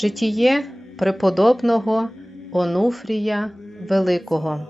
Житіє преподобного Онуфрія Великого.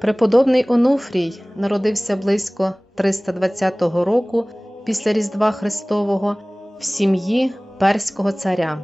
Преподобний Онуфрій народився близько 320 року після Різдва Христового в сім'ї перського царя.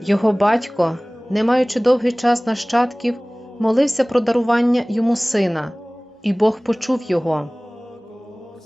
Його батько, не маючи довгий час нащадків, молився про дарування йому сина, і Бог почув його.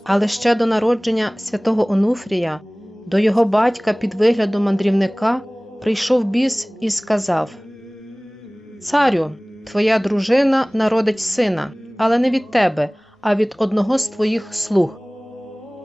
Але ще до народження святого Онуфрія до його батька під виглядом мандрівника прийшов біс і сказав: Царю, твоя дружина народить сина, але не від тебе, а від одного з твоїх слуг.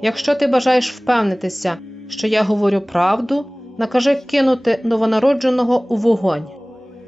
Якщо ти бажаєш впевнитися, що я говорю правду, накажи кинути новонародженого у вогонь.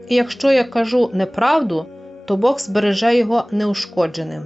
І якщо я кажу неправду, то Бог збереже його неушкодженим.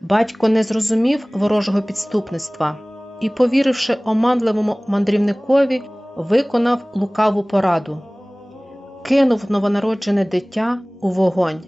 Батько не зрозумів ворожого підступництва і, повіривши оманливому мандрівникові, виконав лукаву пораду, кинув новонароджене дитя у вогонь.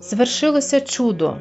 Звершилося чудо.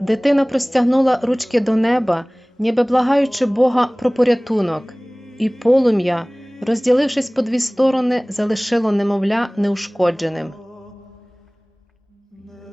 Дитина простягнула ручки до неба, ніби благаючи Бога про порятунок, і полум'я, розділившись по дві сторони, залишило немовля неушкодженим.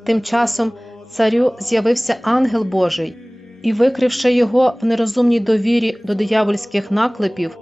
Тим часом царю з'явився ангел Божий і, викривши його в нерозумній довірі до диявольських наклепів,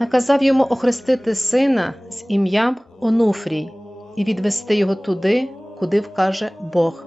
наказав йому охрестити сина з ім'ям Онуфрій і відвести його туди, куди вкаже Бог.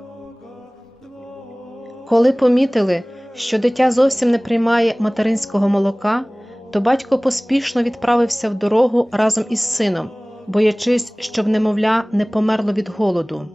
Коли помітили, що дитя зовсім не приймає материнського молока, то батько поспішно відправився в дорогу разом із сином, боячись, щоб немовля не померло від голоду.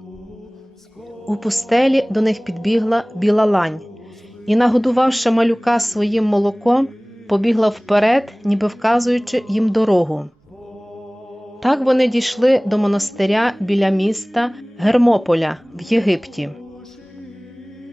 У пустелі до них підбігла біла лань і, нагодувавши малюка своїм молоком, побігла вперед, ніби вказуючи їм дорогу. Так вони дійшли до монастиря біля міста Гермополя в Єгипті.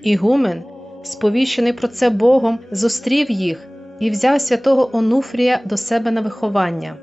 Ігумен, сповіщений про це Богом, зустрів їх і взяв святого Онуфрія до себе на виховання.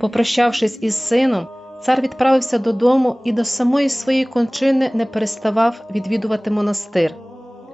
Попрощавшись із сином, цар відправився додому і до самої своєї кончини не переставав відвідувати монастир,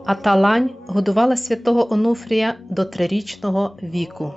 а талань годувала святого Онуфрія до трирічного віку.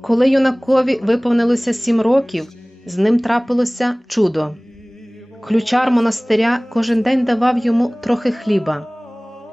Коли юнакові виповнилося сім років, з ним трапилося чудо. Ключар монастиря кожен день давав йому трохи хліба.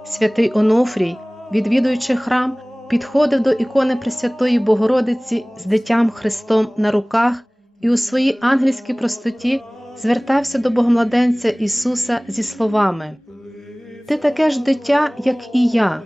Святий Онуфрій, відвідуючи храм, підходив до ікони Пресвятої Богородиці з дитям Христом на руках і у своїй ангельській простоті звертався до Богомладенця Ісуса зі словами: Ти таке ж дитя, як і я,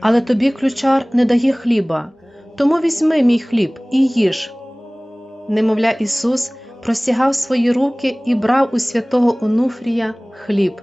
але тобі ключар не дає хліба, тому візьми мій хліб і їж. Немовля Ісус простягав свої руки і брав у святого Онуфрія хліб.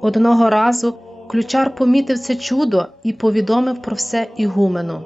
Одного разу ключар помітив це чудо і повідомив про все Ігумену.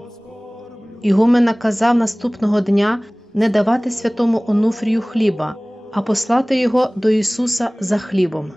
Ігумен наказав наступного дня не давати святому Онуфрію хліба, а послати його до Ісуса за хлібом.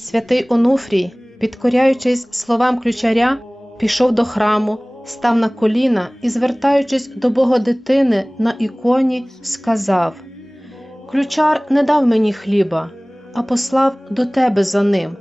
Святий Онуфрій, підкоряючись словам ключаря, пішов до храму, став на коліна і, звертаючись до Бога дитини на іконі, сказав: Ключар не дав мені хліба, а послав до тебе за ним.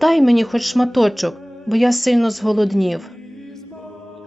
Дай мені хоч шматочок, бо я сильно зголоднів.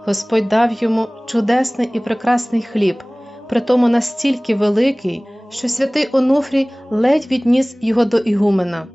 Господь дав йому чудесний і прекрасний хліб, притому настільки великий, що святий Онуфрій ледь відніс його до Ігумена.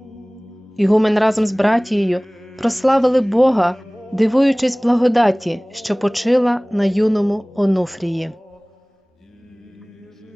Ігумен разом з братією прославили Бога, дивуючись благодаті, що почила на юному Онуфрії.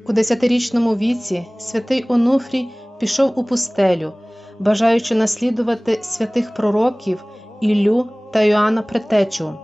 У десятирічному віці святий Онуфрій пішов у пустелю, бажаючи наслідувати святих пророків Іллю та Йоанна Претечу.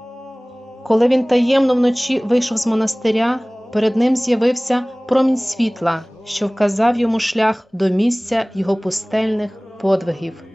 Коли він таємно вночі вийшов з монастиря, перед ним з'явився промінь світла, що вказав йому шлях до місця його пустельних подвигів.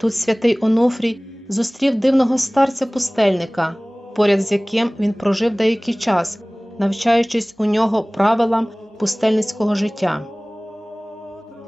Тут святий Онуфрій зустрів дивного старця пустельника, поряд з яким він прожив деякий час, навчаючись у нього правилам пустельницького життя.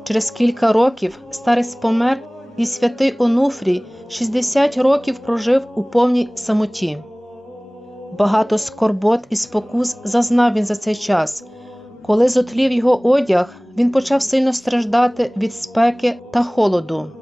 Через кілька років старець помер, і святий Онуфрій 60 років прожив у повній самоті. Багато скорбот і спокус зазнав він за цей час. Коли зотлів його одяг, він почав сильно страждати від спеки та холоду.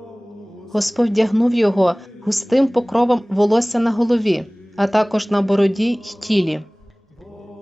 Господь вдягнув його густим покровом волосся на голові, а також на бороді й тілі.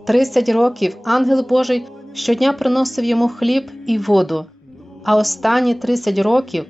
Тридцять років ангел Божий щодня приносив йому хліб і воду, а останні 30 років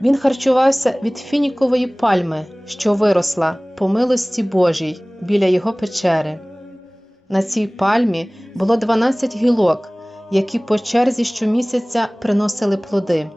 він харчувався від фінікової пальми, що виросла по милості Божій біля його печери. На цій пальмі було 12 гілок, які по черзі щомісяця приносили плоди.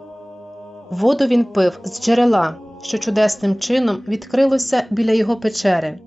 Воду він пив з джерела, що чудесним чином відкрилося біля його печери.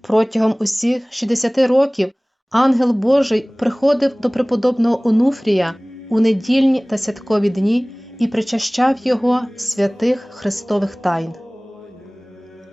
Протягом усіх 60 років ангел Божий приходив до преподобного Онуфрія у недільні та святкові дні і причащав його святих Христових тайн.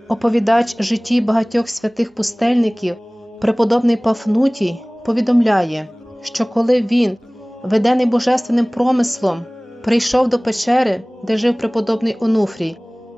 Оповідач житті багатьох святих пустельників, преподобний Пафнутій, повідомляє, що коли він, ведений божественним промислом, прийшов до печери, де жив преподобний Онуфрій,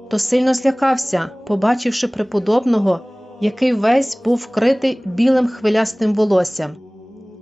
то сильно злякався, побачивши преподобного, який весь був вкритий білим хвилястим волоссям.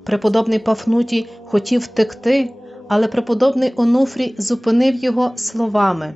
Преподобний Пафнутій хотів втекти, але преподобний Онуфрій зупинив його словами: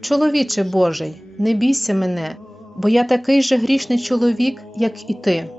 Чоловіче Божий, не бійся мене, бо я такий же грішний чоловік, як і ти.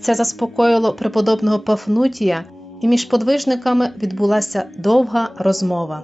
Це заспокоїло преподобного Пафнутія, і між подвижниками відбулася довга розмова.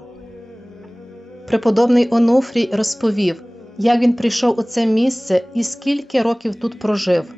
Преподобний Онуфрій розповів, як він прийшов у це місце і скільки років тут прожив.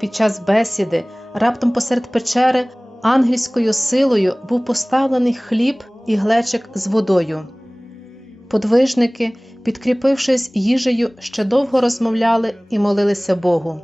Під час бесіди, раптом посеред печери, ангельською силою був поставлений хліб і глечик з водою. Подвижники, підкріпившись їжею, ще довго розмовляли і молилися Богу.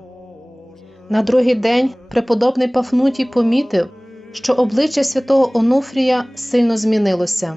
На другий день преподобний Пафнутій помітив, що обличчя святого Онуфрія сильно змінилося.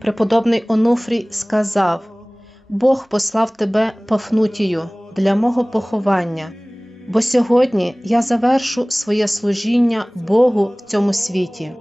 Преподобний Онуфрій сказав: Бог послав тебе Пафнутію для мого поховання, бо сьогодні я завершу своє служіння Богу в цьому світі.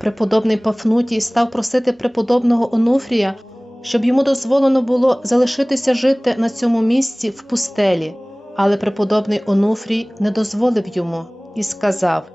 Преподобний Пафнутій став просити преподобного Онуфрія, щоб йому дозволено було залишитися жити на цьому місці в пустелі, але преподобний Онуфрій не дозволив йому і сказав: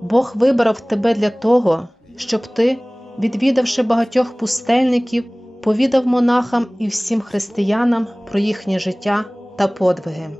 Бог вибрав тебе для того, щоб ти, відвідавши багатьох пустельників, повідав монахам і всім християнам про їхнє життя та подвиги.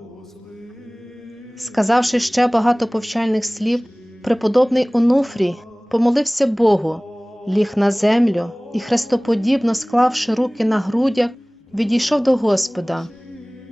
Сказавши ще багато повчальних слів, преподобний Онуфрій помолився Богу, ліг на землю і, хрестоподібно склавши руки на грудях, відійшов до Господа.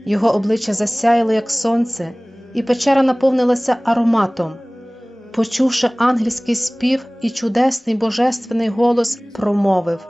Його обличчя засяяло, як сонце, і печера наповнилася ароматом. Почувши ангельський спів і чудесний божественний голос, промовив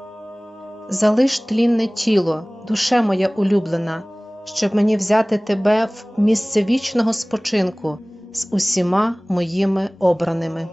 Залиш тлінне тіло, душе моя улюблена, щоб мені взяти тебе в місце вічного спочинку з усіма моїми обраними.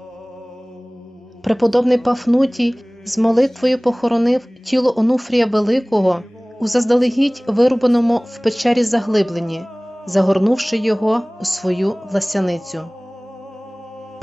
Преподобний Пафнутій з молитвою похоронив тіло Онуфрія Великого у заздалегідь вирубаному в печері заглибленні, загорнувши його у свою власяницю.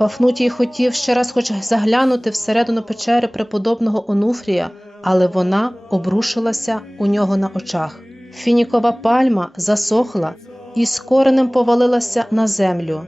Пафнутій хотів ще раз хоч заглянути всередину печери преподобного Онуфрія, але вона обрушилася у нього на очах. Фінікова пальма засохла і з коренем повалилася на землю.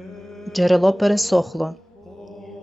Джерело пересохло.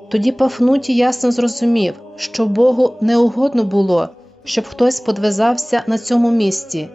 Тоді Пафнутій ясно зрозумів, що Богу не угодно було, щоб хтось подвизався на цьому місці,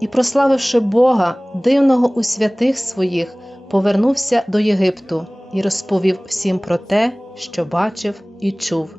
і, прославивши Бога, дивного у святих своїх, повернувся до Єгипту і розповів всім про те, що бачив і чув.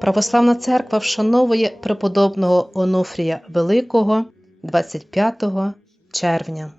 Православна церква вшановує преподобного Онуфрія Великого 25 червня.